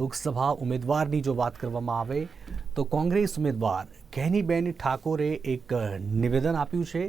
લોકસભા ઉમેદવારની જો વાત કરવામાં આવે તો કોંગ્રેસ ઉમેદવાર ઘેનીબેન ઠાકોરે એક નિવેદન આપ્યું છે.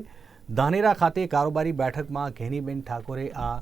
ધાનેરા ખાતે કારોબારી બેઠકમાં ઘેનીબેન ઠાકોરે આ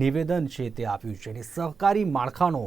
નિવેદન છે તે આપ્યું છે અને સહકારી માળખાનો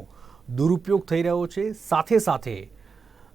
દુરુપયોગ થઈ રહ્યો છે. સાથે સાથે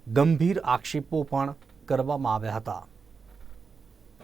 ગંભીર આક્ષેપો પણ કરવામાં આવ્યા હતા.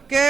કે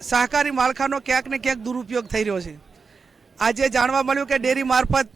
સહકારી માળખાનો ક્યાંક ને ક્યાંક દુરુપયોગ થઈ રહ્યો છે. આજે જાણવા મળ્યું કે ડેરી મારફત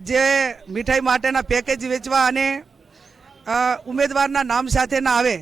જે મીઠાઈ માટેના પેકેજ વેચવા અને ઉમેદવારના નામ સાથે ના આવે,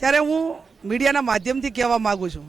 ત્યારે હું મીડિયાના માધ્યમથી કહેવા માગું છું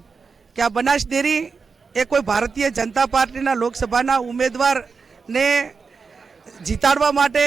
કે આ બનાસ ડેરી એ કોઈ ભારતીય જનતા પાર્ટીના લોકસભાના ઉમેદવારને જીતાડવા માટે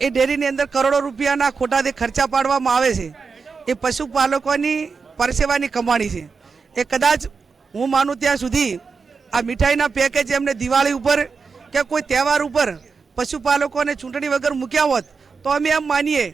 એ ડેરીની અંદર કરોડો રૂપિયાના ખોટાથી ખર્ચા પાડવામાં આવે છે. એ પશુપાલકોની પરસેવાની કમાણી છે. એ કદાચ હું માનું ત્યાં સુધી આ મીઠાઈના પેકેજ એમને દિવાળી ઉપર કે કોઈ તહેવાર ઉપર પશુપાલકોને ચૂંટણી વગર મૂક્યા હોત, તો અમે એમ માનીએ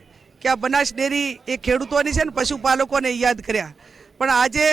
કે આ બનાસ ડેરી એ ખેડૂતોની છે ને પશુપાલકોને યાદ કર્યા. પણ આજે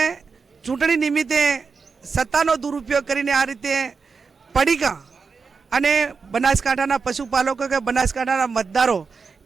ચૂંટણી નિમિત્તે સત્તાનો દુરુપયોગ કરીને આ રીતે પડીકા અને બનાસકાંઠાના પશુપાલકો કે બનાસકાંઠાના મતદારો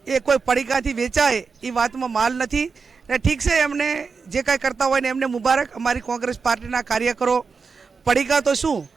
એ કોઈ પડીકાથી વેચાય એ વાતમાં માલ નથી. ને ઠીક છે, એમને જે કાંઈ કરતા હોય ને એમને મુબારક. અમારી કોંગ્રેસ પાર્ટીના કાર્યકરો, પડીકા તો શું?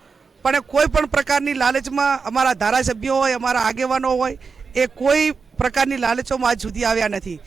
પણ કોઈ પણ પ્રકારની લાલચમાં અમારા ધારાસભ્યો હોય, અમારા આગેવાનો હોય, એ કોઈ પ્રકારની લાલચોમાં આજ સુધી આવ્યા નથી.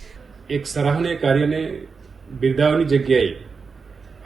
એક સરાહનીય કાર્યને બિરદાવવાની જગ્યાએ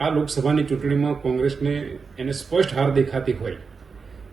આ લોકસભાની ચૂંટણીમાં કોંગ્રેસને એને સ્પષ્ટ હાર દેખાતી હોય.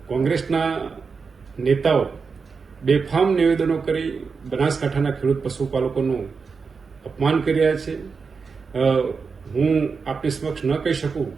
કોંગ્રેસના નેતાઓ બેફામ નિવેદનો કરી બનાસકાંઠાના ખેડૂત પશુપાલકોનું અપમાન કરી રહ્યા છે. હું આપની સમક્ષ ન કહી શકું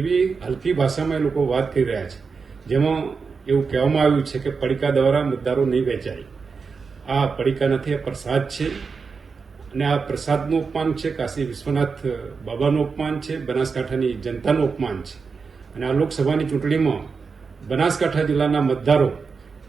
એવી હલકી ભાષામાં એ લોકો વાત કરી રહ્યા છે. જેમાં એવું કહેવામાં આવ્યું છે કે પડીકા દ્વારા મતદારો નહીં વેચાય આ પડીકા નથી, આ પ્રસાદ છે. અને આ પ્રસાદનું અપમાન છે, કાશી વિશ્વનાથ બાબાનું અપમાન છે, બનાસકાંઠાની જનતાનું અપમાન છે. અને આ લોકસભાની ચૂંટણીમાં બનાસકાંઠા જિલ્લાના મતદારો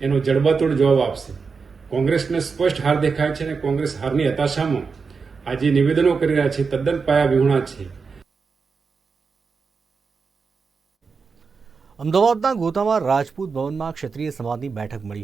એનો જડબાતોડ જવાબ આપશે. કોંગ્રેસને સ્પષ્ટ હાર દેખાય છે અને કોંગ્રેસ હારની હતાશામાં આજે નિવેદનો કરી રહ્યા છે, તદ્દન પાયા વિહોણા છે. અમદાવાદના ગોતામાં રાજપૂત ભવનમાં ક્ષત્રિય સમાજની બેઠક મળી